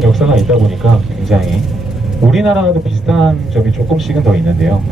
그런 역사가 있다 보니까 굉장히 우리나라와도 비슷한 점이 조금씩은 더 있는데요.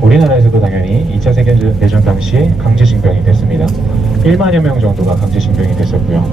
우리나라에서도 당연히 2차 세계대전 당시에 강제징병이 됐습니다. 1만여 명 정도가 강제징병이 됐었고요.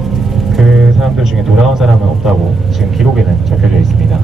그 사람들 중에 돌아온 사람은 없다고 지금 기록에는 적혀져 있습니다.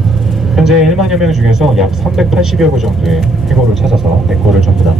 현재 1만여 명 중에서 약 380여 구 정도의 회고를 찾아서 100고를 전부 다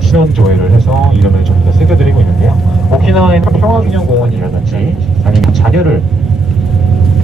신원 조회를 해서 이름을 전부 다 새겨드리고 있는데요. 오키나와에는 평화기념공원이라든지 아니면 자녀를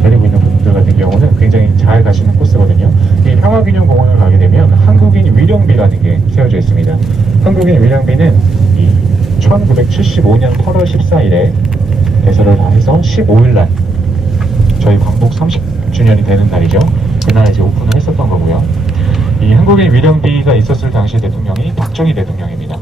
데리고 있는 분들 같은 경우는 굉장히 잘 가시는 코스거든요. 이 평화기념공원을 가게 되면 한국인 위령비라는 게 세워져 있습니다. 한국인 위령비는 이 1975년 8월 14일에 개설을 다 해서 15일 날 저희 광복 30주년이 되는 날이죠. 그날 이제 오픈을 했었던 거고요. 이 한국인 위령비가 있었을 당시 대통령이 박정희 대통령입니다.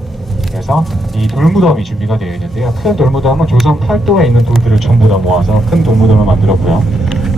그래서 이 돌무덤이 준비가 되어 있는데요. 큰 돌무덤은 조선 팔도에 있는 돌들을 전부 다 모아서 큰 돌무덤을 만들었고요.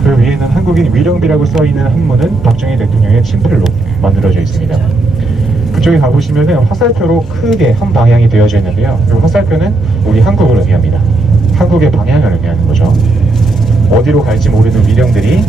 그 위에는 한국인 위령비라고 써 있는 한문은 박정희 대통령의 친필로 만들어져 있습니다. 그쪽에 가보시면은 화살표로 크게 한 방향이 되어져 있는데요. 이 화살표는 우리 한국을 의미합니다. 한국의 방향을 의미하는 거죠. 어디로 갈지 모르는 위령들이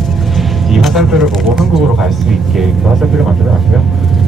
이 화살표를 보고 한국으로 갈 수 있게 그 화살표를 만들어 놨고요.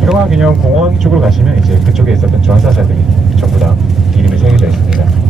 평화기념공원 쪽으로 가시면 이제 그쪽에 있었던 전사자들이 전부 다 이름이 새겨져 있습니다.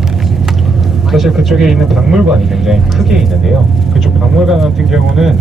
사실 그쪽에 있는 박물관이 굉장히 크게 있는데요. 그쪽 박물관 같은 경우는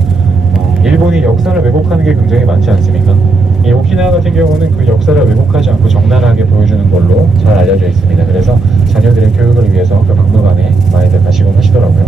어, 일본이 역사를 왜곡하는 게 굉장히 많지 않습니까? 이 오키나와 같은 경우는 그 역사를 왜곡하지 않고 적나라하게 보여주는 걸로 잘 알려져 있습니다. 그래서 자녀들의 교육을 위해서 그 박물관에 많이들 가시곤 하시더라고요.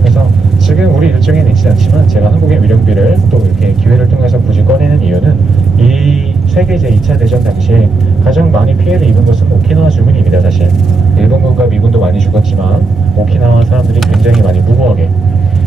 그래서 지금 우리 일정에는 있지 않지만 제가 한국의 위령비를 또 이렇게 기회를 통해서 굳이 꺼내는 이유는 이 세계 제2차 대전 당시에 가장 많이 피해를 입은 것은 오키나와 주민입니다, 사실. 일본군과 미군도 많이 죽었지만 오키나와 사람들이 굉장히 많이 무고하게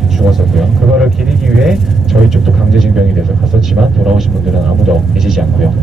죽었었고요. 그거를 기리기 위해 저희 쪽도 강제징병이 돼서 갔었지만 돌아오신 분들은 아무도 계시지 않고요.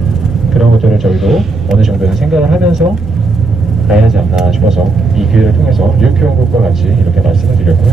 그런 것들을 저희도 어느 정도는 생각을 하면서 가야 하지 않나 싶어서 이 기회를 통해서 류큐원국과 같이 이렇게 말씀을 드렸고요.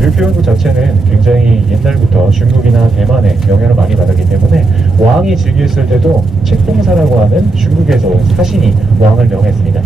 류큐원국 자체는 굉장히 옛날부터 중국이나 대만의 영향을 많이 받았기 때문에 왕이 즉위했을 때도 책봉사라고 하는 중국에서 온 사신이 왕을 명했습니다.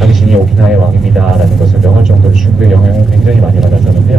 당신이 오키나와의 왕입니다. 라는 것을 명할 정도로 중국의 영향을 굉장히 많이 받았었는데요.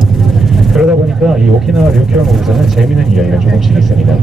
그러다 보니까 이 오키나와 류큐현국에서는 재미있는 이야기가 조금씩 있습니다.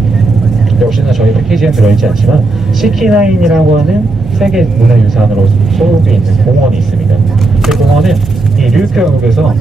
역시나 저희 패키지엔 들어있지 않지만 시키나인이라고 하는 세계 문화유산으로 소속돼 있는 공원이 있습니다. 그 공원은 이 류큐현국에서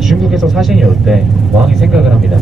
중국에서 사신이 올 때 왕이 생각을 합니다.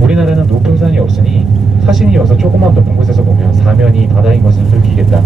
우리나라는 높은 산이 없으니 사신이 와서 조금만 높은 곳에서 보면 사면이 바다인 것을 들키겠다.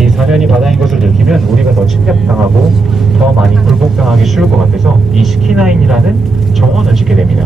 이 사면이 바다인 것을 들키면 우리가 더 침략당하고 더 많이 굴복당하기 쉬울 것 같아서 이 시키나인이라는 정원을 짓게 됩니다.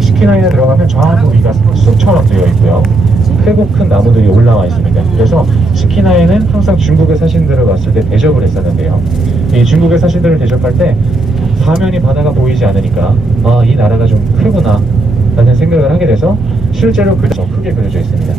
시키나인에 들어가면 전부 위가 숲처럼 되어 있고요. 크고 큰 나무들이 올라와 있습니다. 그래서 시키나인은 항상 중국의 사신들을 왔을 때 대접을 했었는데요. 이 중국의 사신들을 대접할 때 사면이 바다가 보이지 않으니까 아 이 나라가 좀 크구나 라는 생각을 하게 돼서 실제로 그더 크게 그려져 있습니다.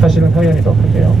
사실은 사면이 더 큰데요.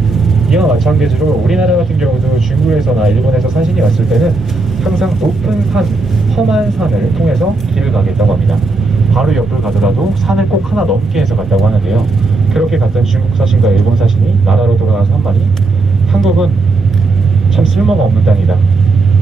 이와 마찬가지로 우리나라 같은 경우도 중국에서나 일본에서 사신이 왔을 때는 항상 높은 산, 험한 산을 통해서 길을 가겠다고 합니다. 바로 옆을 가더라도 산을 꼭 하나 넘게 해서 갔다고 하는데요. 그렇게 갔던 중국 사신과 일본 사신이 나라로 돌아가서 한 말이 한국은 참 쓸모가 없는 땅이다.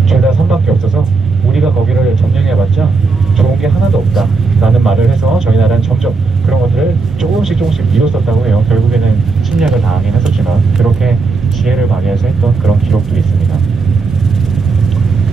죄다 산밖에 없어서 우리가 거기를 점령해봤자 좋은 게 하나도 없다. 라는 말을 해서 저희 나라는 점점 그런 것들을 조금씩 조금씩 미뤘었다고 해요. 결국에는 침략을 당하긴 했었지만 그렇게 지혜를 발휘해서 했던 그런 기록도 있습니다.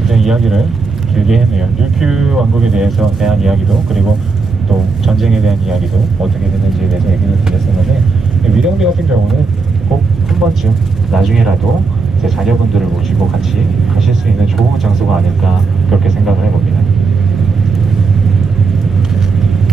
이제 이야기를 길게 했네요. 류큐 왕국에 대해서 대한 이야기도 그리고 또 전쟁에 대한 이야기도 어떻게 됐는지에 대해서 얘기를 드렸었는데 위령비 같은 경우는 꼭 한 번쯤 나중에라도 제 자녀분들을 모시고 같이 가실 수 있는 좋은 장소가 아닐까 그렇게 생각을 해봅니다.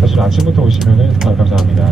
사실 아침부터 오시면은 아 감사합니다.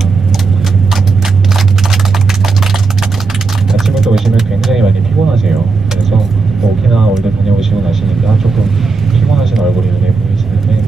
아침부터 오시면 굉장히 많이 피곤하세요. 그래서 또 오키나와 올드 다녀오시고 나시니까 조금 피곤하신 얼굴이 눈에 보이시는데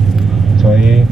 저희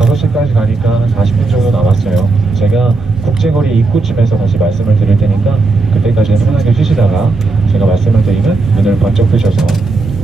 5시까지 가니까 한 40분 정도 남았어요. 제가 국제거리 입구쯤에서 다시 말씀을 드릴 테니까 그때까지는 편하게 쉬시다가 제가 말씀을 드리면 눈을 번쩍 뜨셔서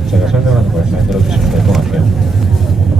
제가 설명하는 걸 잘 들어주시면 될 것 같아요.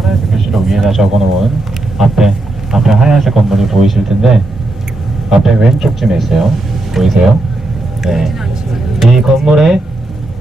하얀색 글씨로 위에다 적어놓은 앞에 앞에 하얀색 건물이 보이실 텐데 앞에 왼쪽쯤에 있어요. 보이세요? 네. 이 건물에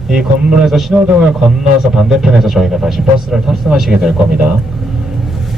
이 건물에서 신호등을 건너서 반대편에서 저희가 다시 버스를 탑승하시게 될 겁니다.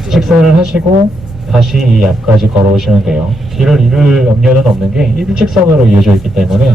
식사를 하시고 다시 이 앞까지 걸어오시면 돼요. 길을 잃을 염려는 없는 게 일직선으로 이어져 있기 때문에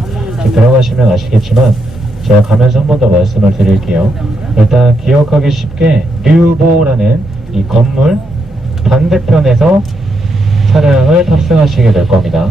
들어가시면 아시겠지만 제가 가면서 한 번 더 말씀을 드릴게요. 일단 기억하기 쉽게 류보라는 이 건물 반대편에서 차량을 탑승하시게 될 겁니다.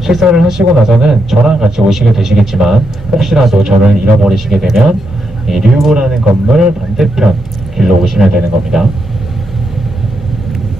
식사를 하시고 나서는 저랑 같이 오시게 되시겠지만 혹시라도 저를 잃어버리시게 되면 이 류보라는 건물 반대편 길로 오시면 되는 겁니다.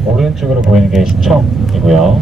오른쪽으로 보이는 게 시청이고요.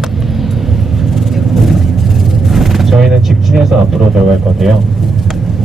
저희는 직진해서 앞으로 들어갈 건데요.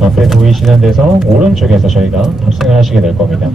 앞에 보이시는 데서 오른쪽에서 저희가 탑승을 하시게 될 겁니다.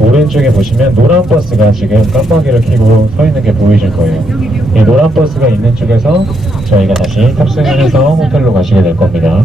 오른쪽에 보시면 노란 버스가 지금 깜빡이를 켜고 서 있는 게 보이실 거예요. 이 노란 버스가 있는 쪽에서 저희가 다시 탑승을 해서 호텔로 가시게 될 겁니다.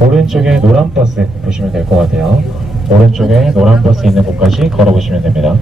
오른쪽에 노란 버스 보시면 될 것 같아요. 오른쪽에 노란 버스 있는 곳까지 걸어보시면 됩니다.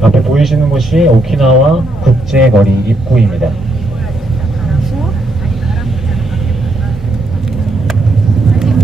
앞에 보이시는 곳이 오키나와 국제거리 입구입니다.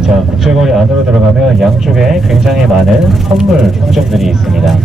자, 국제거리 안으로 들어가면 양쪽에 굉장히 많은 선물 상점들이 있습니다.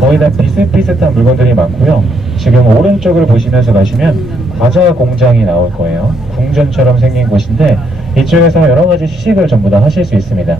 거의 다 비슷비슷한 물건들이 많고요. 지금 오른쪽을 보시면서 가시면 과자 공장이 나올 거예요. 궁전처럼 생긴 곳인데 이쪽에서 여러 가지 시식을 전부 다 하실 수 있습니다.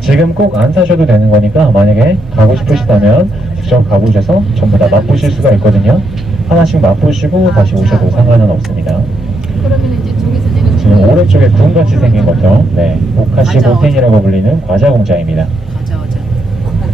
지금 꼭 안 사셔도 되는 거니까 만약에 가고 싶으시다면 직접 가보셔서 전부 다 맛보실 수가 있거든요. 하나씩 맛보시고 다시 오셔도 상관은 없습니다. 그러면 이제 지금 오른쪽에 구름같이 생긴 거죠. 네, 오카시 과자 보텐이라고 불리는 과자 공장입니다. 가져오자.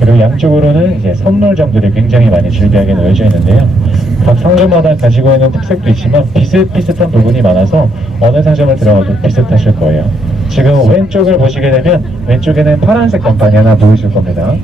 그리고 양쪽으로는 이제 선물점들이 굉장히 많이 질비하게 놓여져 있는데요. 각 상점마다 가지고 있는 특색도 있지만 비슷비슷한 부분이 많아서 어느 상점을 들어가도 비슷하실 거예요. 지금 왼쪽을 보시게 되면 왼쪽에는 파란색 간판이 하나 보이실 겁니다.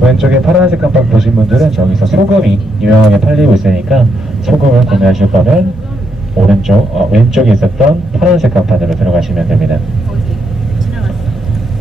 왼쪽에 파란색 간판 보신 분들은 저기서 소금이 유명하게 팔리고 있으니까 소금을 구매하실 거면 오른쪽, 어, 왼쪽에 있었던 파란색 간판으로 들어가시면 됩니다.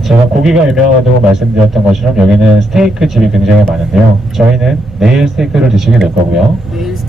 제가 고기가 유명하다고 말씀드렸던 것처럼 여기는 스테이크 집이 굉장히 많은데요. 저희는 내일 스테이크를 드시게 될 거고요.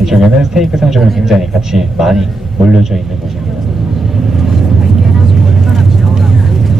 이쪽에는 스테이크 상점이 굉장히 같이 많이 몰려져 있는 곳입니다.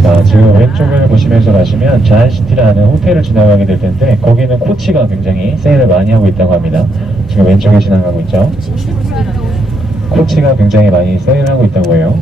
자, 지금 왼쪽을 보시면서 가시면 자이시티라는 호텔을 지나가게 될 텐데 거기는 코치가 굉장히 세일을 많이 하고 있다고 합니다. 지금 왼쪽에 지나가고 있죠. 코치가 굉장히 많이 세일하고 있다고 해요.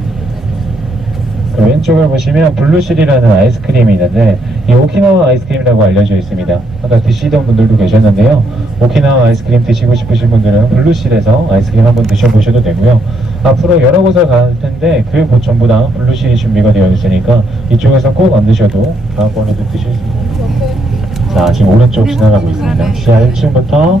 그 왼쪽을 보시면 블루실이라는 아이스크림이 있는데 이 오키나와 아이스크림이라고 알려져 있습니다. 아까 드시던 분들도 계셨는데요. 오키나와 아이스크림 드시고 싶으신 분들은 블루실에서 아이스크림 한번 드셔보셔도 되고요. 앞으로 여러 곳을 갈 텐데 그 곳 전부 다 블루실이 준비가 되어 있으니까 이쪽에서 꼭 안 드셔도 다음번에도 드실 수 있습니다. 자, 지금 오른쪽 지나가고 있습니다. 지하 1층부터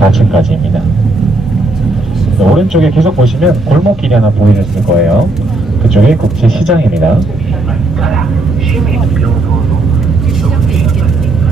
4층까지입니다. 오른쪽에 계속 보시면 골목길이 하나 보이셨을 거예요. 그쪽이 국제시장입니다.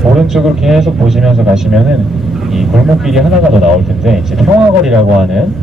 오른쪽을 계속 보시면서 가시면은 이 골목길이 하나가 더 나올 텐데 이제 평화거리라고 하는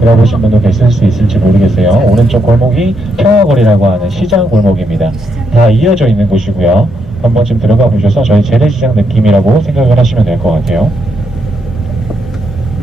들어보신 분도 계실 수 있을지 모르겠어요. 오른쪽 골목이 평화거리라고 하는 시장 골목입니다. 다 이어져 있는 곳이고요. 한 번쯤 들어가 보셔서 저희 재래시장 느낌이라고 생각을 하시면 될 것 같아요.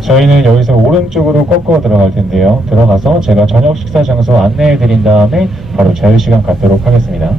저희는 여기서 오른쪽으로 꺾어 들어갈 텐데요. 들어가서 제가 저녁 식사 장소 안내해 드린 다음에 바로 자유시간 갖도록 하겠습니다.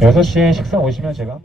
6시에 식사 오시면 제가 한번